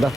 Да,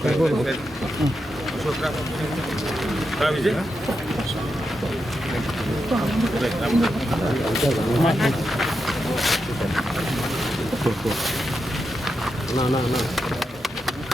На, на, на.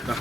Да.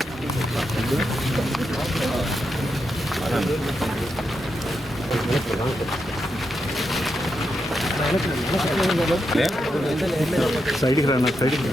సైడ్కి రా సైడ్కి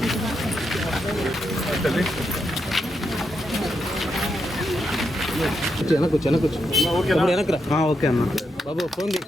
ఇప్పుడు వెనక్రా ఓకే అన్న. బాబు ఫోన్ ది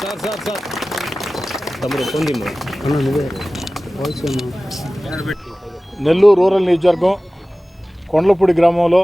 సార్ సార్ సార్. తమ్ముడు ఫోన్ దిమ్మ అన్న నువ్వే. వాయిస్ అన్న. నెల్లూరు రూరల్ నియోజకవర్గం కొండలపూడి గ్రామంలో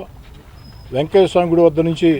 వెంకయ్య స్వామి గుడి వద్ద నుంచి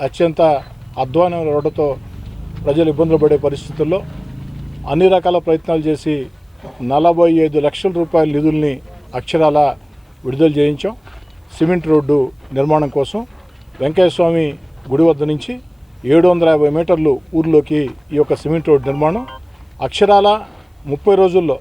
అత్యంత అధ్వానం రోడ్డుతో ప్రజలు ఇబ్బందులు పడే పరిస్థితుల్లో అన్ని రకాల ప్రయత్నాలు చేసి నలభై ఐదు లక్షల రూపాయల నిధుల్ని అక్షరాల విడుదల చేయించాం. సిమెంట్ రోడ్డు నిర్మాణం కోసం వెంకయ్యస్వామి గుడి వద్ద నుంచి ఏడు వందల యాభై మీటర్లు ఊర్లోకి ఈ యొక్క సిమెంట్ రోడ్డు నిర్మాణం. అక్షరాల ముప్పై రోజుల్లో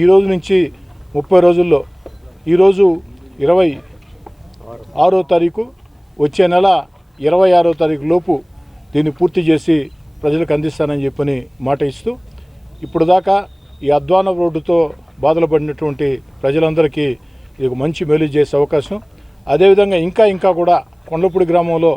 ఈ రోజు నుంచి ముప్పై రోజుల్లో ఈరోజు ఇరవై ఆరో తారీఖు వచ్చే నెల ఇరవై ఆరో తారీఖు లోపు దీన్ని పూర్తి చేసి ప్రజలకు అందిస్తానని చెప్పని మాట ఇస్తూ ఇప్పుడు దాకా ఈ అద్వాన రోడ్డుతో బాధలు పడినటువంటి ప్రజలందరికీ ఇది ఒక మంచి మేలు చేసే అవకాశం. అదేవిధంగా ఇంకా ఇంకా కూడా కొండపూడి గ్రామంలో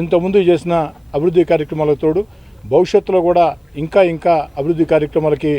ఇంతకుముందు చేసిన అభివృద్ధి కార్యక్రమాలకు తోడు భవిష్యత్తులో కూడా ఇంకా ఇంకా అభివృద్ధి కార్యక్రమాలకి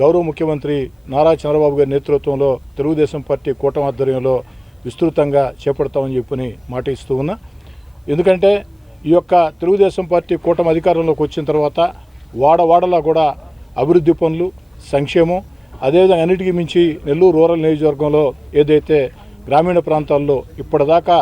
గౌరవ ముఖ్యమంత్రి నారా చంద్రబాబు గారి నేతృత్వంలో తెలుగుదేశం పార్టీ కూటమి ఆధ్వర్యంలో విస్తృతంగా చేపడతామని చెప్పని మాట ఇస్తూ ఉన్నా. ఎందుకంటే ఈ యొక్క తెలుగుదేశం పార్టీ కూటమి అధికారంలోకి వచ్చిన తర్వాత వాడవాడలా కూడా అభివృద్ధి పనులు సంక్షేమం అదేవిధంగా అన్నిటికీ మించి నెల్లూరు రూరల్ నియోజకవర్గంలో ఏదైతే గ్రామీణ ప్రాంతాల్లో ఇప్పటిదాకా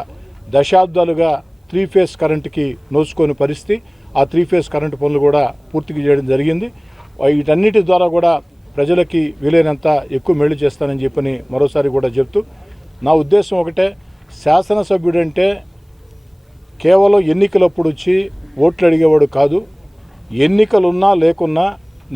దశాబ్దాలుగా త్రీ ఫేస్ కరెంటుకి నోచుకోని పరిస్థితి ఆ త్రీ ఫేస్ కరెంటు పనులు కూడా పూర్తిగా చేయడం జరిగింది. వీటన్నిటి ద్వారా కూడా ప్రజలకి వీలైనంత ఎక్కువ మేలు చేస్తానని చెప్పని మరోసారి కూడా చెప్తూ నా ఉద్దేశం ఒకటే శాసనసభ్యుడంటే కేవలం ఎన్నికలప్పుడు వచ్చి ఓట్లు అడిగేవాడు కాదు. ఎన్నికలున్నా లేకున్నా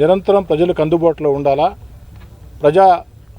నిరంతరం ప్రజలకు అందుబాటులో ఉండాలా? ప్రజా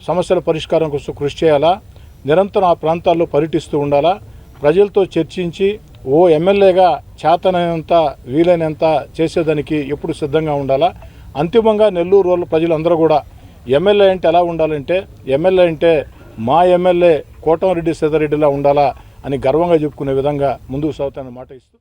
సమస్యల పరిష్కారం కోసం కృషి చేయాలా? నిరంతరం ఆ ప్రాంతాల్లో పర్యటిస్తూ ఉండాలా? ప్రజలతో చర్చించి ఓ ఎమ్మెల్యేగా చేతనైనంత వీలైనంత చేసేదానికి ఎప్పుడు సిద్ధంగా ఉండాలా? అంతిమంగా నెల్లూరు వాళ్ళ ప్రజలందరూ కూడా ఎమ్మెల్యే అంటే ఎలా ఉండాలంటే ఎమ్మెల్యే అంటే మా ఎమ్మెల్యే కోటమిరెడ్డి సీతారెడ్డిలా ఉండాలా? అని గర్వంగా చెప్పుకునే విధంగా ముందుకు సాగుతానని మాట ఇస్తూ